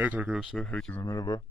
Evet arkadaşlar, herkese merhaba.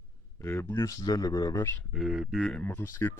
Ee, bugün sizlerle beraber e, bir motosiklet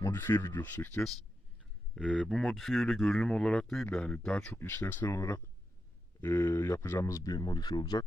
modifiye videosu çekeceğiz. Ee, bu modifiye öyle görünüm olarak değil de hani daha çok işlevsel olarak e, yapacağımız bir modifiye olacak.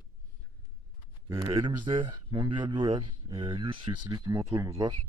Ee, elimizde Mondial Loyal e, 100 cc'lik bir motorumuz var.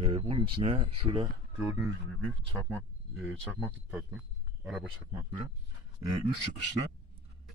Ee, bunun içine şöyle gördüğünüz gibi bir çakmak e, çakmaklık taktım. Araba çakmaklığı. 3 çıkışlı.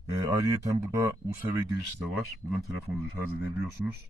E, ayrıyeten burada USB girişi de var. Buradan telefonunuzu şarj edebiliyorsunuz.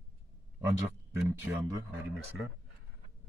Ancak benimki yandı. Ayrı mesele.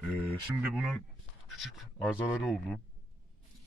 E, şimdi bunun küçük arızaları oldu.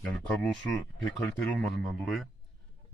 Yani kablosu pek kaliteli olmadığından dolayı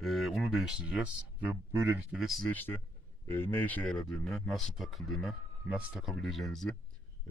e, onu değiştireceğiz. Ve böylelikle de size işte e, ne işe yaradığını, nasıl takıldığını, nasıl takabileceğinizi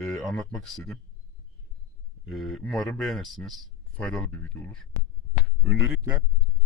e, anlatmak istedim. E, umarım beğenirsiniz. Faydalı bir video olur. Öncelikle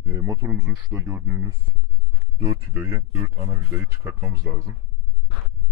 e, motorumuzun şurada gördüğünüz 4 vidayı, 4 ana vidayı çıkartmamız lazım.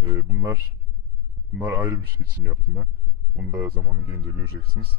Ee, bunlar bunlar ayrı bir şey için yaptım ben. Onu da zamanı gelince göreceksiniz.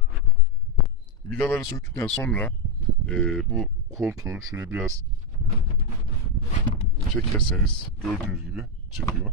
Vidaları söktükten sonra e, bu koltuğu şöyle biraz çekerseniz gördüğünüz gibi çıkıyor.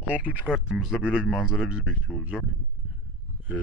Koltuğu çıkarttığımızda böyle bir manzara bizi bekliyor olacak. Ee,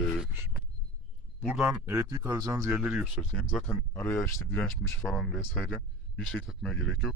buradan elektrik alacağınız yerleri göstereyim. Zaten araya işte dirençmiş falan vesaire bir şey takmaya gerek yok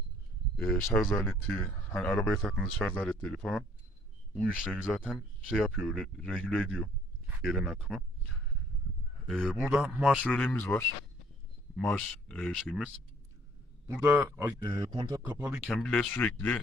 e, şarj aleti, hani arabaya taktığınız şarj aletleri falan bu işlevi zaten şey yapıyor, re- regüle ediyor gelen akımı. E, burada marş rölemiz var. Marş e, şeyimiz. Burada e, kontak kapalıyken bile sürekli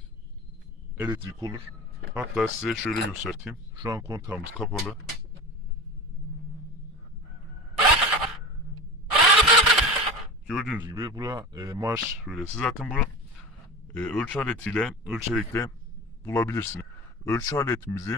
elektrik olur. Hatta size şöyle göstereyim. Şu an kontağımız kapalı. Gördüğünüz gibi bura e, marş rölesi. Zaten bunu e, ölçü aletiyle ölçerek de bulabilirsiniz. Ölçü aletimizi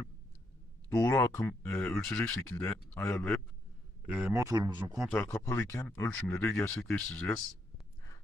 doğru akım e, ölçecek şekilde ayarlayıp e, motorumuzun kontağı kapalıyken ölçümleri gerçekleştireceğiz.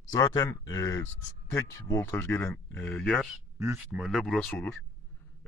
Zaten e, tek voltaj gelen e, yer büyük ihtimalle burası olur.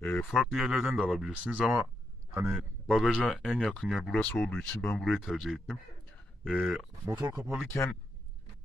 E, farklı yerlerden de alabilirsiniz ama hani bagaja en yakın yer burası olduğu için ben burayı tercih ettim. E, motor kapalıyken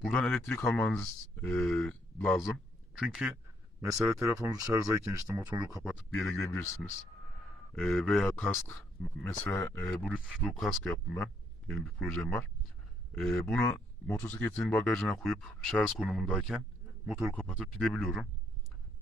buradan elektrik almanız e, lazım. Çünkü mesela telefonunuzu şarjdayken işte motoru kapatıp bir yere girebilirsiniz. Ee, veya kask, mesela e, Bluetooth'lu kask yaptım ben. Yeni bir projem var. Ee, bunu motosikletin bagajına koyup şarj konumundayken motoru kapatıp gidebiliyorum.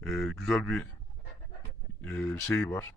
Ee, güzel bir e, şeyi var.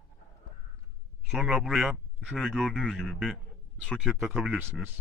Sonra buraya şöyle gördüğünüz gibi bir soket takabilirsiniz.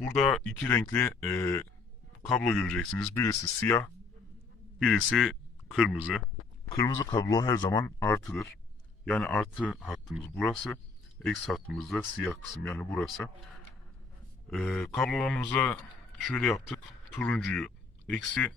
Burada iki renkli e, kablo göreceksiniz. Birisi siyah, Birisi kırmızı. Kırmızı kablo her zaman artıdır. Yani artı hattımız burası. Eksi hattımız da siyah kısım yani burası. Ee, kablolarımıza şöyle yaptık. Turuncuyu eksi,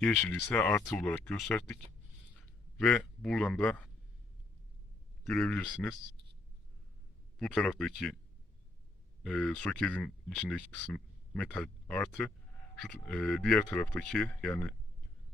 yeşil ise artı olarak gösterdik. Ve buradan da görebilirsiniz. Bu taraftaki e, soketin içindeki kısım metal artı. Şu e, diğer taraftaki yani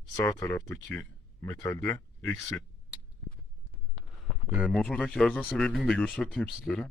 sağ taraftaki metalde eksi. E, motordaki arıza sebebini de göstereyim sizlere.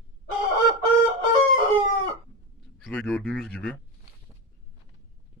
Şurada gördüğünüz gibi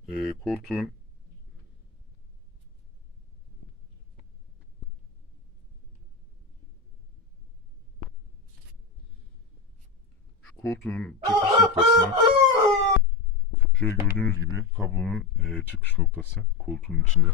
e, koltuğun şu koltuğun çıkış noktasına şöyle gördüğünüz gibi kablonun e, çıkış noktası koltuğun içinde.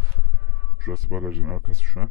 Şurası bagajın arkası şu an.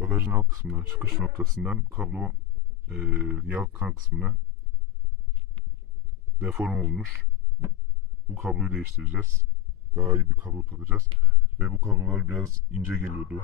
Bagajın alt kısmından çıkış noktasından kablo e, yalkan kısmına deform olmuş. Bu kabloyu değiştireceğiz. Daha iyi bir kablo takacağız. Ve bu kablolar biraz ince geliyordu.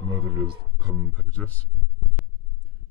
Bunları da biraz kalın takacağız.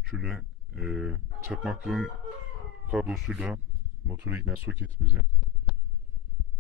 Şöyle e, çakmaklığın kablosuyla motora giden soketimizi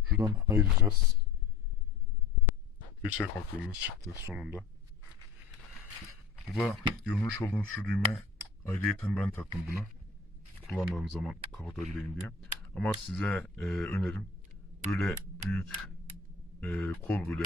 şuradan ayıracağız. Ve çakmaklığımız çıktı sonunda. Burada görmüş olduğunuz şu düğme ayrıyeten ben taktım bunu. Kullandığım zaman kapatabileyim diye. Ama size e, önerim böyle büyük e, kol böyle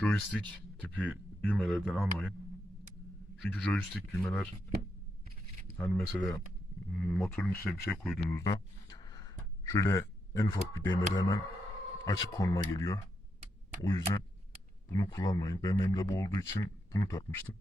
joystick tipi düğmelerden almayın. Çünkü joystick düğmeler hani mesela motorun içine bir şey koyduğunuzda şöyle en ufak bir değmede hemen açık konuma geliyor. O yüzden bunu kullanmayın. Benim elimde bu olduğu için bunu takmıştım.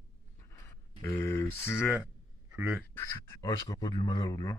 Ee, size şöyle küçük aç kapa düğmeler oluyor.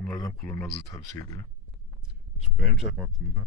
Onlardan kullanmanızı tavsiye ederim. Benim çakmaklığımda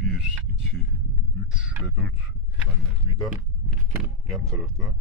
1, 2, 3 ve 4 tane vida yan tarafta.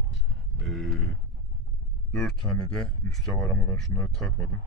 Ee, 4 tane de üstte var ama ben şunları takmadım.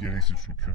Gereksiz çünkü.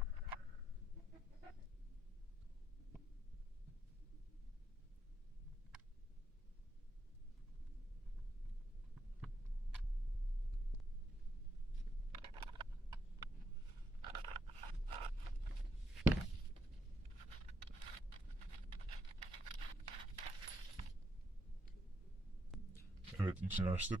Evet içini açtık.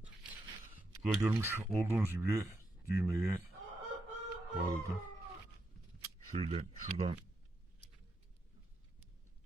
Burada görmüş olduğunuz gibi düğmeyi bağladım. Şöyle şuradan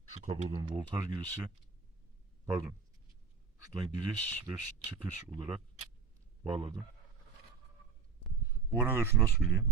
şu kablonun voltaj girişi pardon şuradan giriş ve çıkış olarak bağladım. Bu arada şunu da söyleyeyim.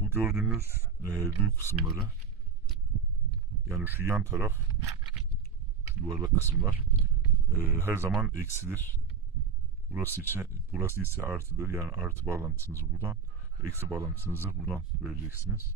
Bu gördüğünüz e, duy kısımları yani şu yan taraf yuvarlak kısımlar e, her zaman eksidir. Burası için burası ise artıdır. Yani artı bağlantınızı buradan, eksi bağlantınızı buradan vereceksiniz.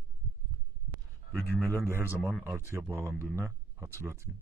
Ve düğmelerin de her zaman artıya bağlandığını hatırlatayım.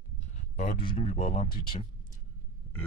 Daha düzgün bir bağlantı için e,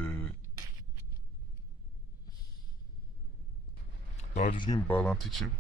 daha düzgün bir bağlantı için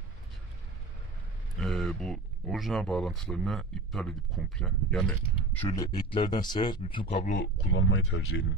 e, bu orijinal bağlantılarını iptal edip komple yani şöyle eklerdense bütün kablo kullanmayı tercih edin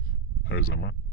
her zaman.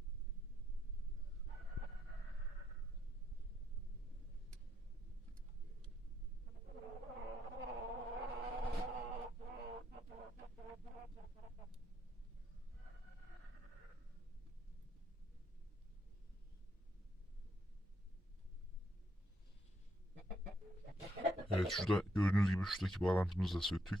Evet şurada gördüğünüz gibi şuradaki bağlantımızı da söktük.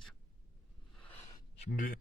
Şimdi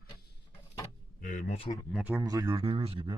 e, motor motorumuza gördüğünüz gibi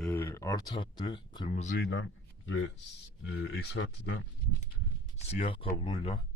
e, artı hattı kırmızıyla ve e, eksi hattı da siyah kabloyla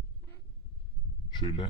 şöyle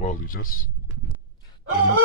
bağlayacağız. Elim,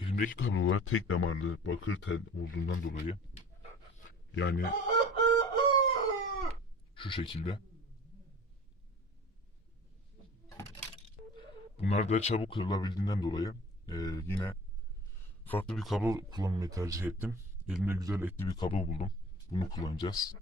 elimdeki kablolar tek damarlı bakır tel olduğundan dolayı yani şu şekilde. Bunlar da çabuk kırılabildiğinden dolayı e, yine farklı bir kablo kullanmayı tercih ettim. Elimde güzel etli bir kablo buldum. Bunu kullanacağız.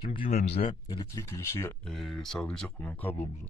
Şimdi düğmemize elektrik girişi e, sağlayacak olan kablomuzu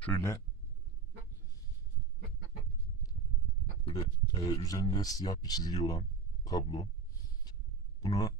şöyle böyle e, üzerinde siyah bir çizgi olan kablo. Bunu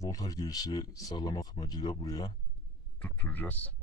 voltaj girişi sağlamak amacıyla buraya tutturacağız.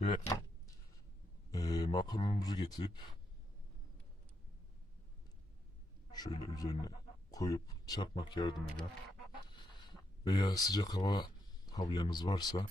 Ve e, makaronumuzu getirip şöyle üzerine koyup çakmak yardımıyla veya sıcak hava havyanız varsa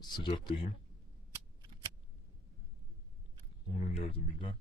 sıcak lehim onun yardımıyla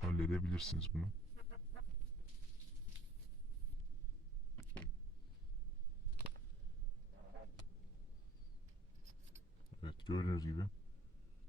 halledebilirsiniz bunu. Evet gördüğünüz gibi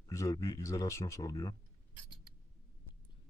güzel bir izolasyon sağlıyor.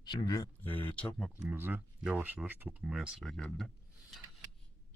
Şimdi e, çakmaklığımızı yavaş yavaş toplumaya sıra geldi.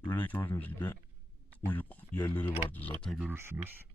Böyle gördüğünüz gibi uyuk yerleri vardır zaten görürsünüz.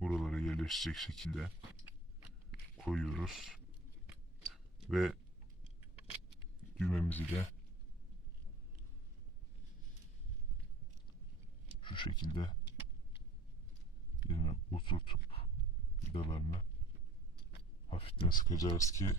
Oralara yerleşecek şekilde koyuyoruz. Ve düğmemizi de şu şekilde oturtup vidalarını hafiften sıkacağız ki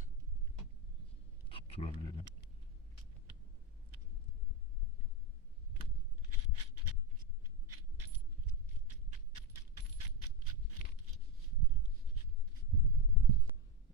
tutturabilelim.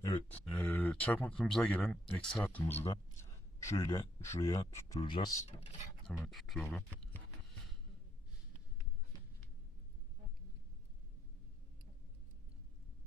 Evet, eee çakmakımıza gelen eksi hattımızı da şöyle şuraya tutturacağız. Hemen tutturalım.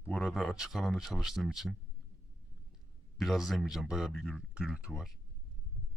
Bu arada açık alanda çalıştığım için biraz demeyeceğim. Bayağı bir gür- gürültü var.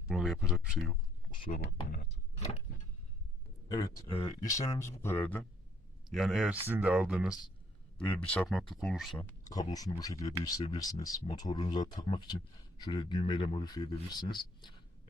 Buna da yapacak bir şey yok. Kusura bakmayın artık. Evet, eee, işlemimiz bu kadardı. Yani eğer sizin de aldığınız böyle bir çakmaklık olursa kablosunu bu şekilde değiştirebilirsiniz. Motorunuza takmak için şöyle düğmeyle modifiye edebilirsiniz.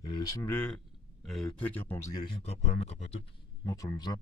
Ee, şimdi e, tek yapmamız gereken kapağını kapatıp motorunuza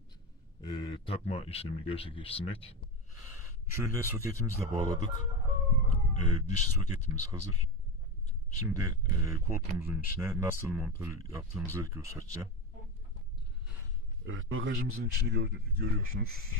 e, takma işlemini gerçekleştirmek. Şöyle soketimizle bağladık. E, dişi soketimiz hazır. Şimdi e, koltuğumuzun içine nasıl montaj yaptığımızı göstereceğim. Evet bagajımızın içini gör- görüyorsunuz.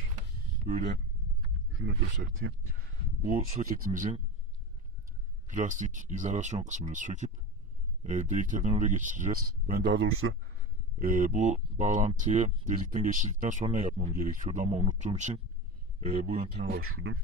Böyle şunu göstereyim. Bu soketimizin plastik izolasyon kısmını söküp e, deliklerden öyle geçireceğiz. Ben daha doğrusu e, bu bağlantıyı delikten geçirdikten sonra yapmam gerekiyordu ama unuttuğum için e, bu yönteme başvurdum.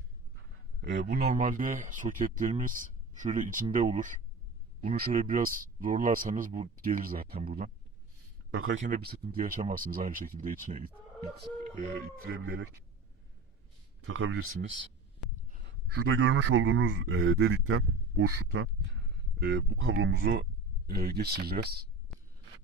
E, bu normalde soketlerimiz şöyle içinde olur. Bunu şöyle biraz zorlarsanız bu gelir zaten buradan. Takarken de bir sıkıntı yaşamazsınız. Aynı şekilde içine it, it, e, ittirebilerek takabilirsiniz. Şurada görmüş olduğunuz e, delikten, boşluktan e, bu kablomuzu e, geçireceğiz.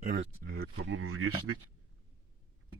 Evet, e, kablomuzu geçtik.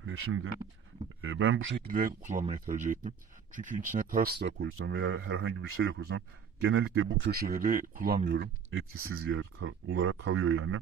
Ve şimdi e, ben bu şekilde kullanmayı tercih ettim. Çünkü içine da koysam veya herhangi bir şey koysam genellikle bu köşeleri kullanmıyorum. Etkisiz yer kal- olarak kalıyor yani.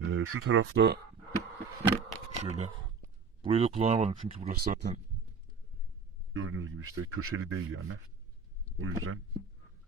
E, şu tarafta şöyle burayı da kullanamadım çünkü burası zaten gördüğünüz gibi işte köşeli değil yani. O yüzden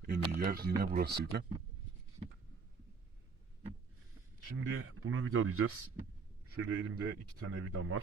en iyi yer yine burasıydı. Şimdi bunu vidalayacağız. Şöyle elimde iki tane vidam var.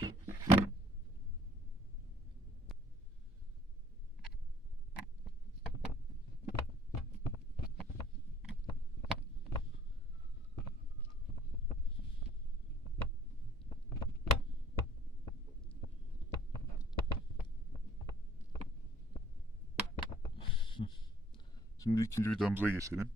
Şimdi ikinci vidamıza geçelim.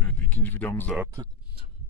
Evet ikinci vidamızı attık.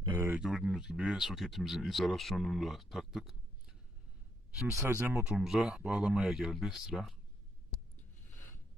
Ee, gördüğünüz gibi soketimizin izolasyonunu da taktık. Şimdi sadece motorumuza bağlamaya geldi sıra.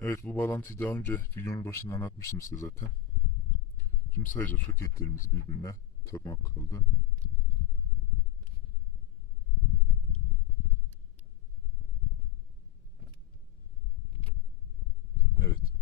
Evet bu bağlantıyı daha önce videonun başında anlatmıştım size zaten. Şimdi sadece soketlerimizi birbirine takmak kaldı. Evet.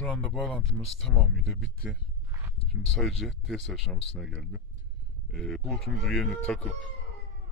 Şu anda bağlantımız tamamıyla bitti. Şimdi sadece test aşamasına geldi. Ee, koltuğumuzu yerine takıp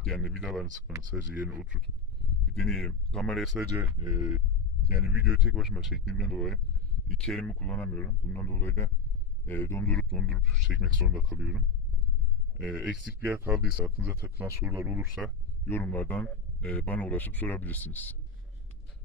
yani vidalarını sıkmanın sadece yerine oturtup bir deneyelim. Kameraya sadece e, yani videoyu tek başıma çektiğimden dolayı iki elimi kullanamıyorum. Bundan dolayı da e, dondurup dondurup çekmek zorunda kalıyorum. E, eksik bir yer kaldıysa aklınıza takılan sorular olursa yorumlardan e, bana ulaşıp sorabilirsiniz.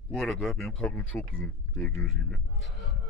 Bu arada benim kablom çok uzun gördüğünüz gibi.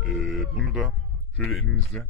E, bunu da şöyle elinizle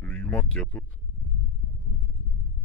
şöyle yumak yapıp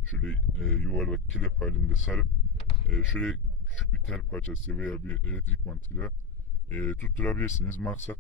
şöyle e, yuvarlak kelep halinde sarıp e, şöyle küçük bir tel parçası veya bir elektrik mantığıyla e, tutturabilirsiniz. Maksat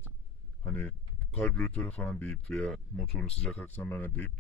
hani karbüratöre falan deyip veya motorun sıcak aksamlarına deyip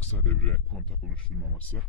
kısa devre kontak oluşturmaması.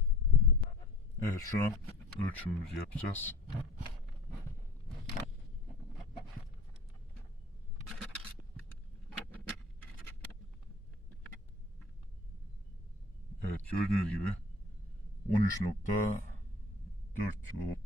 Evet şu an ölçümümüzü yapacağız. Evet gördüğünüz gibi 13.4 volt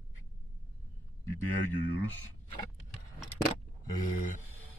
bir değer görüyoruz. Ee,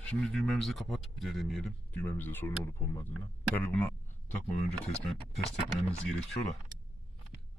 şimdi düğmemizi kapatıp bir de deneyelim. Düğmemizde sorun olup olmadığını. Tabi buna takmadan önce test, test etmeniz gerekiyor da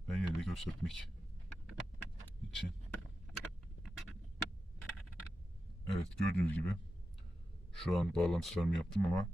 ben yine de göstermek için. Evet gördüğünüz gibi şu an bağlantılarımı yaptım ama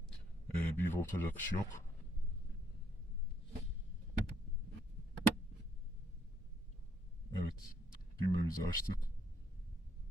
e, bir voltaj akışı yok. Evet. Düğmemizi açtık.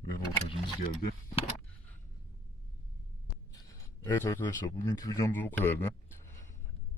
Ve voltajımız geldi. Evet arkadaşlar bugünkü videomuz bu kadardı.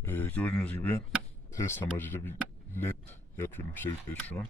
Ee, gördüğünüz gibi test amacıyla bir led yapıyorum çevikleri şu an.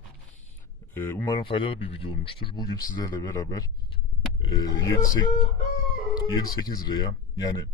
Ee, umarım faydalı bir video olmuştur. Bugün sizlerle beraber e, 7-8 liraya yani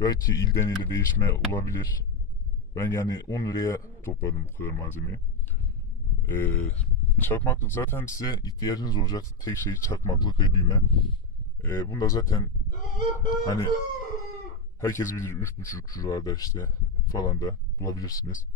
Belki ilden ile değişme olabilir. Ben yani 10 liraya topladım bu kadar malzemeyi. Ee, çakmaklık zaten size ihtiyacınız olacak tek şey çakmaklık ve düğme. Ee, bunda zaten hani herkes bilir 3.5 civarında işte falan da bulabilirsiniz.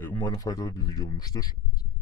Ee, umarım faydalı bir video olmuştur.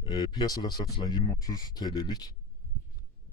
Ee, piyasada satılan 20-30 TL'lik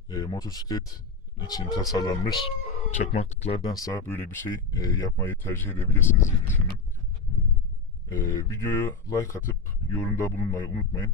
e, motosiklet için tasarlanmış çakmaklıklardansa böyle bir şey e, yapmayı tercih edebilirsiniz diye düşündüm. E, videoyu like atıp yorumda bulunmayı unutmayın.